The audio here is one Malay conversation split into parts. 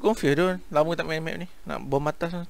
Confused tu. Lama tak main map ni. Nak bom atas tu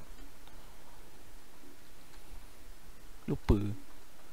Lupa.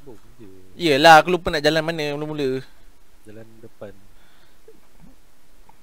Bom je. Yelah aku lupa nak jalan mana mula-mula. Jalan depan.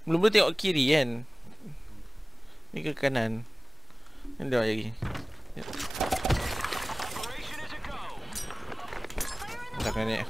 Mula-mula tengok kiri kan. Ni ke kanan? Ni dia lagi. Tak kena ni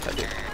Tak ada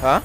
Ha?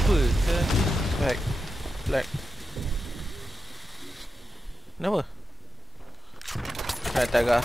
Apa Saya Lag Lag Kenapa? Tak tak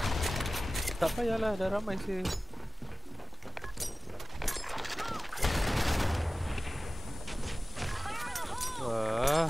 Tak payahlah dah ramai saya Wah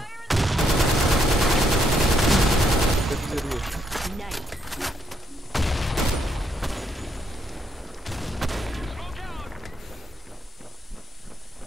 Ketiga dua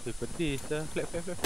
Eh pedih dah Flag flag flag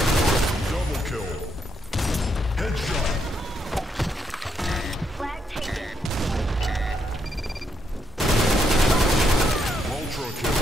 Double kill. Headshot. Flag taken. Ultra kill.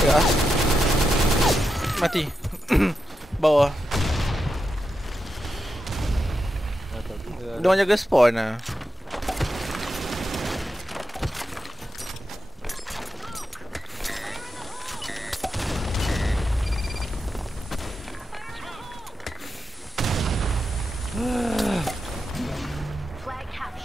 Ya. Mati Bawah Ah, Dia orang jaga spawn lah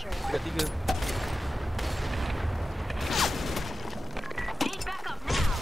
Dekat tiga now.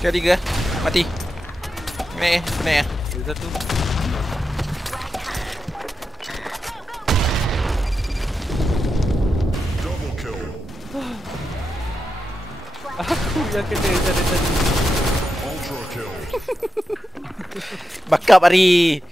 Tiga tiga Mati Naik eh naik eh Ada satu Double kill. Aku yang kena dari tadi Ultra kill. Bakap hari.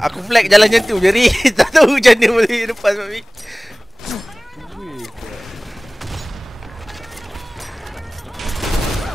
Aku flag jalan macam tu je Ri. Tak tahu macam mana boleh lepas Mami.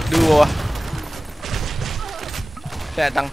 Dua. Bawah Saya datang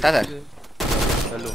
Atas kan Lalu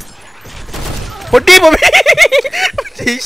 Pedih Mami Pedih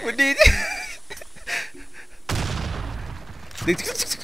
Pedih Dia Headshot.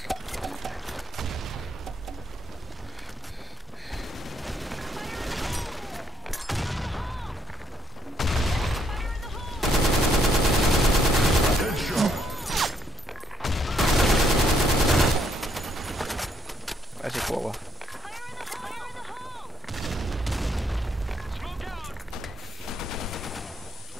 Asyik kuat bawah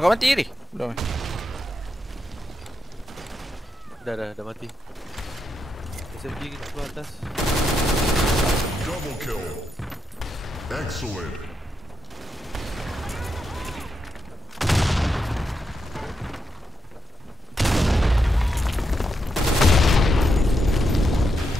Kau mati ni? Belum? Dah dah dah mati SMG kita keluar atas Double kill. Excellent.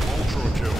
Ultra kill.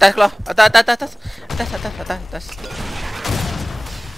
Atas keluar Atas atas atas atas Atas atas atas atas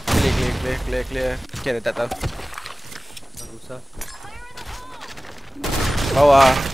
Clear clear clear clear clear Okay dia tak tahu Tak usah Bawah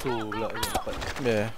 Satu pula yang dapat. Ya yeah.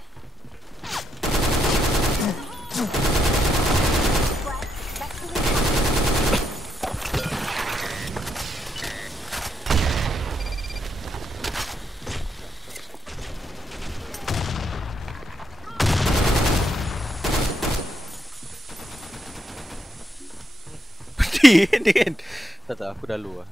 Pedih dia kan Tak tak aku dah lu lah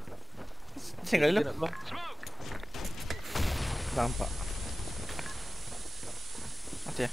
Macam kali Dia lah? Nampak Mati ya. Boleh satu. Flag captured. Double kill. Flag captured. Dekat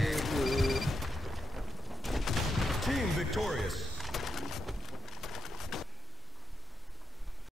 dia dua. Team victorious.